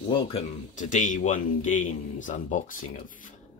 Welcome to Day One Games unboxing of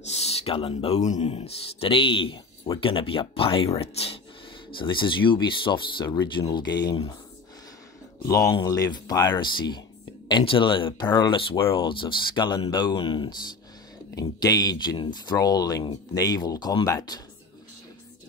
Skull and Bones. Today we're gonna be a pirate. So this is Ubisoft's original game. Long live piracy. Enter the perilous worlds of Skull and Bones. Engage in enthralling naval combat.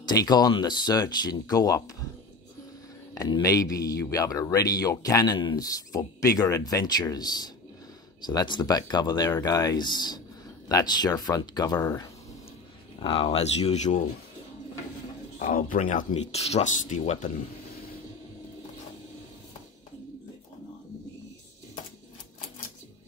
Take on the search in co-op. And maybe you'll be able to ready your cannons for bigger adventures. So that's the back cover there, guys. That's your front cover. Now, as usual, I'll bring out me trusty weapon.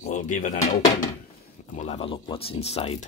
We'll give it an open and we'll have a look what's inside.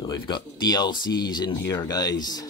So we've got DLCs in here, guys.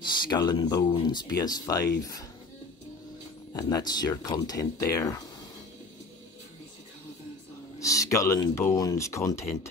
Skull and Bones PS5. And that's your content there. Skull and Bones content.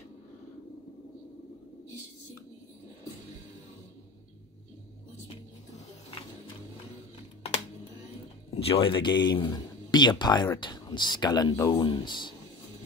Enjoy the game. Be a pirate on Skull and Bones.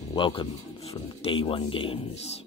Welcome from Day One Games.